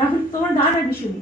রাহুল তোমার গান আগে শুনি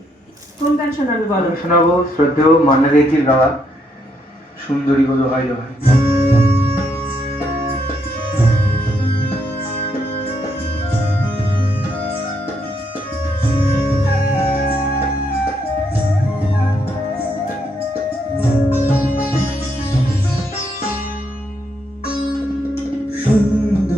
কোন গান শোনাবে বলো? শোনাবো শ্রদ্ধেয় মান্না গাওয়া সুন্দরী বলো হয় দোহাই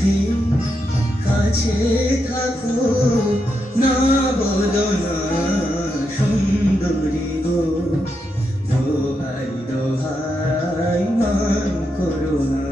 নিশীথে কাছে থাকো না বলো না, সুন্দরী গো। দোহাই দোহাই, মান করো না।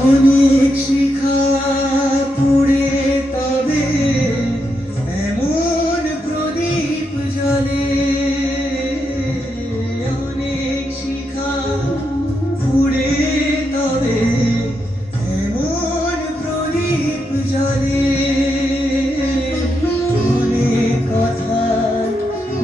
অনেক শিখা প্রদীপ জলে কথা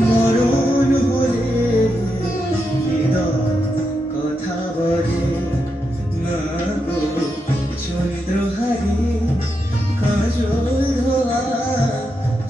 মরণ কথা বলে। না গো চন্দ্রহারি কাজল ধোয়া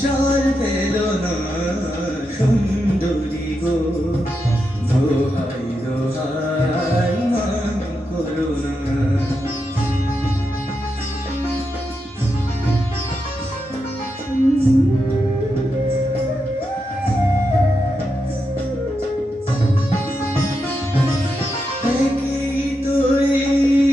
জল পেল না।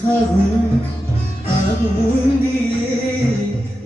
ফাগুন আগুন দিয়ে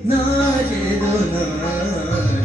না যেদো না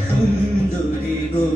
সুন্দরী গো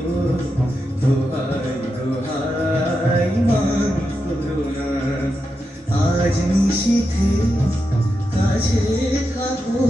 দোহাই দোহাই মান করো না আজ নিশীথে কাছে থাকো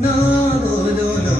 না বলো না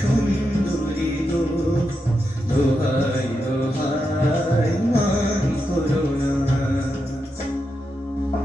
সুন্দরী গো, দোহাই।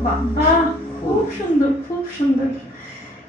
বাবা খুব সুন্দর খুব সুন্দর।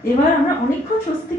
এবার আমরা অনেকক্ষণ স্বস্তি